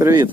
привіт!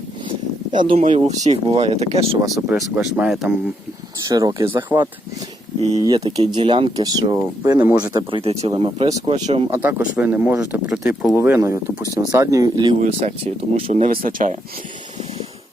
Я думаю, у всіх буває таке, що у вас оприскувач має там широкий захват. І є такі ділянки, що ви не можете пройти цілим оприскувачем, а також ви не можете пройти половиною, допустимо, задньою лівою секцією, тому що не вистачає.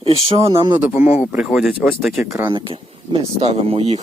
І що нам на допомогу приходять ось такі краники. Ми ставимо їх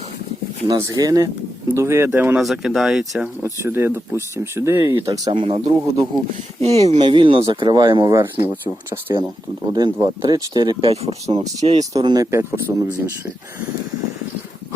на згини дуги, де вона закидається, от сюди, допустимо, сюди, і так само на другу дугу. І ми вільно закриваємо верхню оцю частину. Тут 1, 2, 3, 4, 5 форсунок з цієї сторони, 5 форсунок з іншої.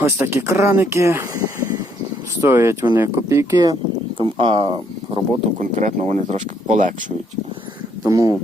Ось такі краники. Стоять вони копійки, а роботу конкретно вони трошки полегшують. Тому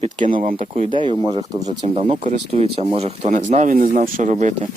підкину вам таку ідею, може хто вже цим давно користується, може хто не знав і не знав, що робити,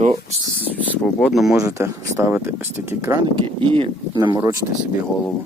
то свободно можете ставити ось такі краники і не морочити собі голову.